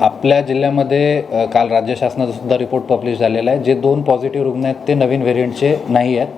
आपल्या जिल्ह्यामध्ये काल राज्य शासनाचा सुद्धा रिपोर्ट पब्लिश झालेला आहे. जे दोन पॉझिटिव्ह रुग्ण आहेत ते नवीन व्हेरियंटचे नाही आहेत.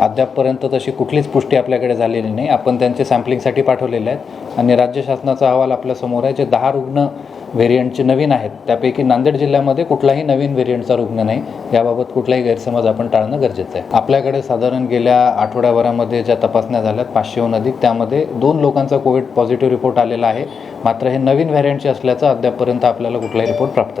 अद्यापपर्यंत तशी कुठलीच पुष्टी आपल्याकडे झालेली नाही. आपण त्यांचे सॅम्पलिंगसाठी पाठवलेले आहेत. आणि राज्य शासनाचा अहवाल आपल्यासमोर आहे जे दहा रुग्ण व्हेरियंटचे नवीन आहेत. त्यापैकी नांदेड जिल्ह्यामध्ये कुठलाही नवीन व्हेरियंटचा रुग्ण नाही. याबाबत कुठलाही गैरसमज आपण टाळणं गरजेचं आहे. आपल्याकडे साधारण गेल्या आठवड्याभरामध्ये ज्या तपासण्या झाल्यात पाचशेहून अधिक त्यामध्ये दोन लोकांचा कोविड पॉझिटिव्ह रिपोर्ट आलेला आहे. मात्र हे नवीन व्हेरियंटचे असल्याचं अद्यापपर्यंत आपल्याला कुठलाही रिपोर्ट प्राप्त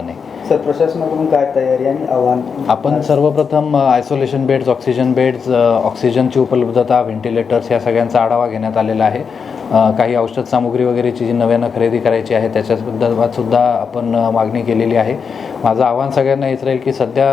नाही. सर प्रशासनाकडून काय तयारी आणि आव्हान? आपण सर्वप्रथम आयसोलेशन बेड्स ऑक्सिजन बेड्स ऑक्सिजनची उपलब्धता व्हेंटिलेटर्स या सगळ्यांचा आढावा घेण्यात आलेला आहे. काही औषध सामुग्री वगैरेची जी नव्यानं खरेदी करायची आहे त्याच्या संदर्भात सुद्धा आपण मागणी केलेली आहे. माझं आव्हान सगळ्यांना हेच राहील की सध्या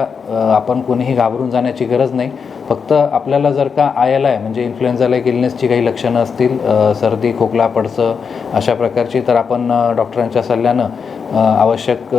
आपण कोणीही घाबरून जाण्याची गरज नाही. फक्त आपल्याला जर का आय एल आय म्हणजे इन्फ्लुएन्झा लाईक इलनेसची काही लक्षणं असतील सर्दी खोकला पडसं अशा प्रकारची तर आपण डॉक्टरांच्या सल्ल्यानं आवश्यक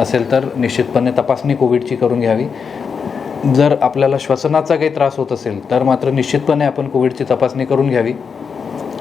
असेल तर निश्चितपणे तपासणी कोविडची करून घ्यावी. जर आपल्याला श्वसनाचा काही त्रास होत असेल तर मात्र निश्चितपणे आपण कोविडची तपासणी करून घ्यावी.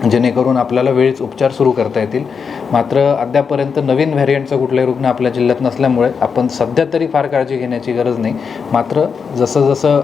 जेणेकरून आपल्याला वेळीच उपचार सुरू करता येतील. मात्र अद्यापर्यंत नवीन व्हेरियंटचा कुठलाही रुग्ण आपल्या जिल्ह्यात नसल्यामुळे आपण सध्या तरी फार काळजी घेण्याची गरज नाही. मात्र जसं जसं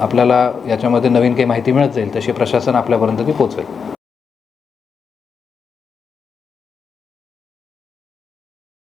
आपल्याला याच्यामध्ये नवीन काही माहिती मिळत जाईल तशी प्रशासन आपल्यापर्यंत ती पोचवेल